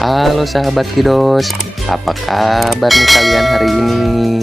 Halo sahabat Kidos, apa kabar nih kalian hari ini?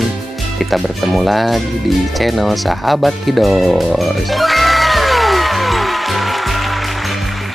Kita bertemu lagi di channel Sahabat Kidos.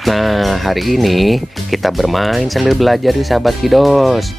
Nah, hari ini kita bermain sambil belajar di Sahabat Kidos.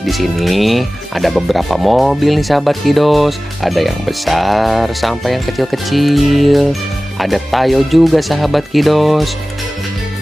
Di sini ada beberapa mobil nih sahabat Kidos, ada yang besar sampai yang kecil-kecil. Ada Tayo juga sahabat Kidos.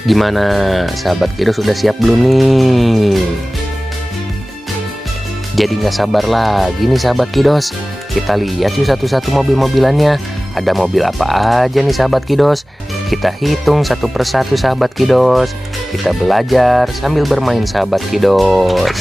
Gimana? Sahabat Kido sudah siap belum nih? Jadi nggak sabar lagi nih sahabat Kidos Kita lihat yuk satu-satu mobil-mobilannya. Ada mobil apa aja nih sahabat Kidos Kita hitung satu persatu sahabat Kidos Kita belajar sambil bermain sahabat Kidos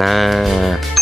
Nah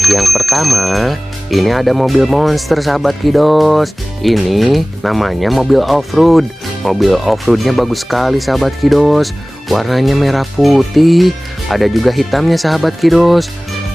yang pertama ini ada mobil monster sahabat Kidos. Ini namanya mobil off-road. Mobil off-roadnya bagus sekali sahabat Kidos. Warnanya merah putih. Ada juga hitamnya sahabat Kidos.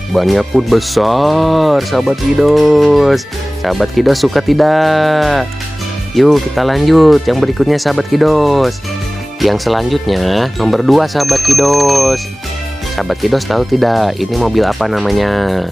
Bannya pun besar sahabat Kidos. Sahabat Kidos suka tidak? Yuk kita lanjut. Yang berikutnya sahabat Kidos. Yang selanjutnya nomor 2 sahabat Kidos. Sahabat Kidos tahu tidak? Ini mobil apa namanya?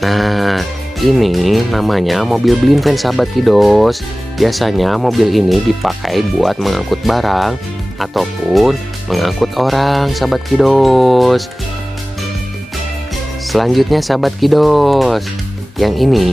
Nah ini namanya mobil van sahabat kidos. Biasanya mobil ini dipakai buat mengangkut barang Ataupun mengangkut orang sahabat kidos. Selanjutnya sahabat kidos. Yang ini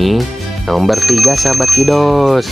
nomor 3 sahabat kidos.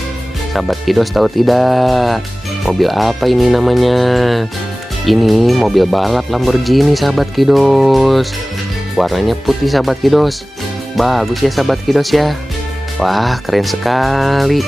Sahabat kidos tahu tidak? Mobil apa ini namanya? Ini mobil balap Lamborghini sahabat kidos. Warnanya putih sahabat kidos Bagus ya sahabat kidos ya. Wah keren sekali.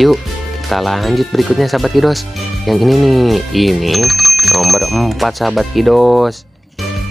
Yuk kita lanjut berikutnya sahabat kidos. Yang ini nih Ini nomor 4 sahabat kidos.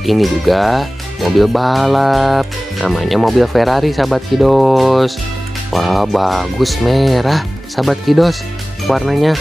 Ini juga mobil balap Namanya mobil Ferrari sahabat kidos. Wah bagus merah sahabat kidos Warnanya.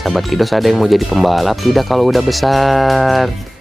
Sahabat kidos ada yang mau jadi pembalap? Tidak kalau udah besar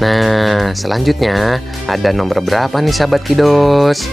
Nah, selanjutnya ada nomor berapa nih sahabat kidos?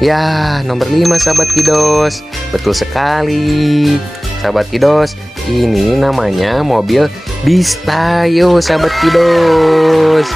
Ya, nomor 5 sahabat kidos. Betul sekali. Sahabat kidos, ini namanya mobil Bistayo sahabat kidos.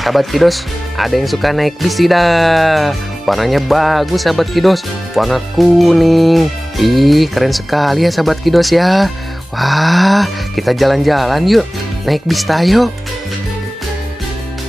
Sahabat kidos, ada yang suka naik bis tidak? Warnanya bagus sahabat kidos, warna kuning. Ih, keren sekali ya sahabat kidos ya. Wah, kita jalan-jalan yuk. Naik bis tayo.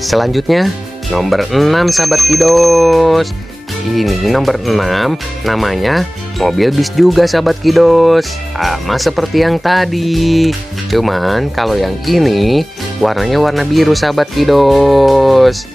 Selanjutnya nomor 6 sahabat kidos. Ini nomor 6 namanya mobil bis juga sahabat kidos. Sama seperti yang tadi. Cuman kalau yang ini warnanya warna biru sahabat kidos.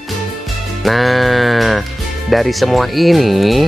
Nah dari semua ini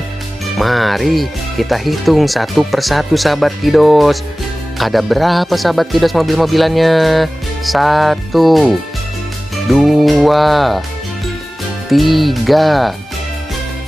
Mari kita hitung satu persatu sahabat kidos. Ada berapa sahabat kidos mobil-mobilannya? Satu dua, tiga,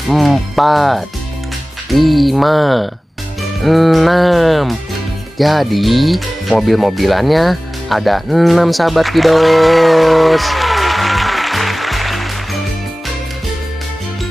empat, lima, enam. Jadi mobil-mobilannya ada enam sahabat kidos.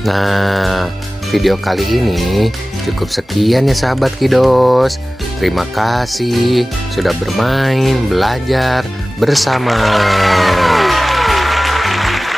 Nah, video kali ini cukup sekian ya sahabat kidos. Terima kasih sudah bermain, belajar bersama.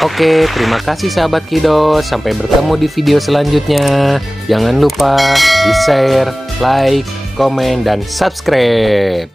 Oke, terima kasih sahabat Kido. Sampai bertemu di video selanjutnya. Jangan lupa di share, like, komen, dan subscribe.